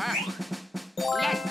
Wow. Yes.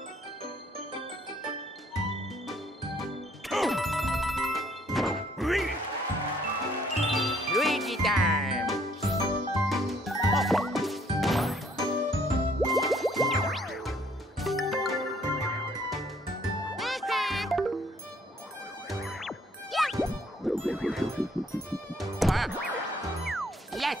Yes.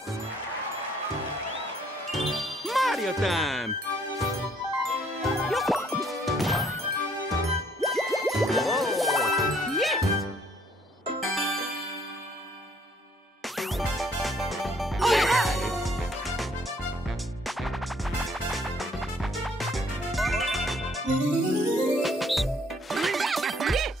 Mario time.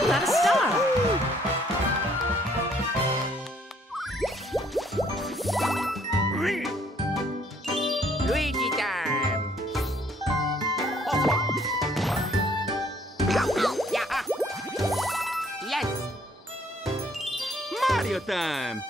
You got a star! Luigi time! Oh. Yeah! Yes! Mario time!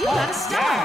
You got a oh, star!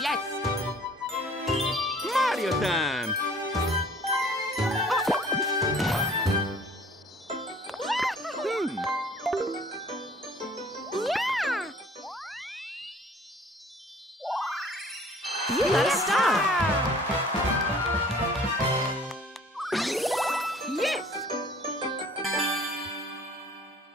Yes! Mario time!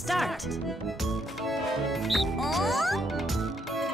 start. Oh?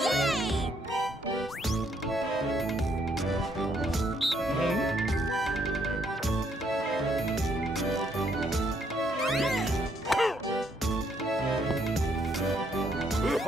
Yay!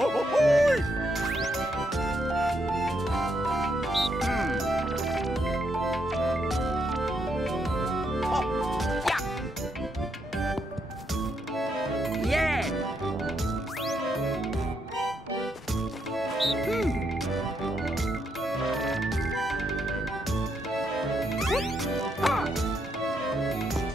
Oh, oh!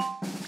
Hmm?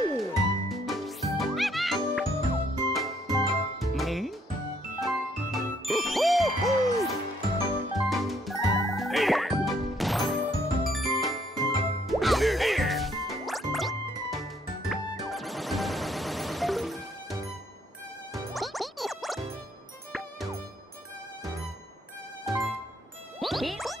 Luigi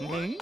Hmm?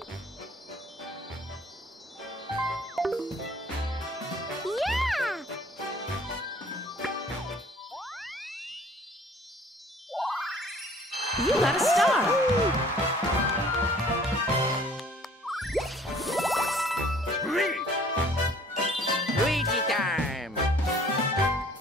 Yeah! You got a star.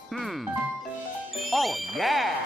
Hmm. Oh, yeah.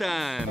Time!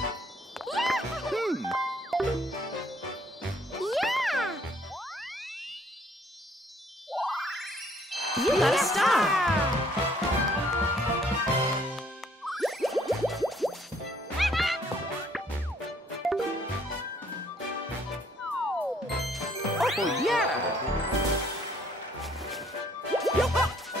Ha!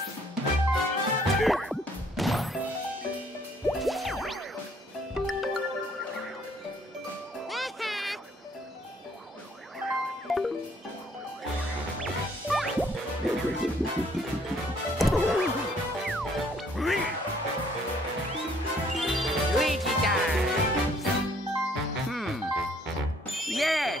Yes.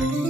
Start.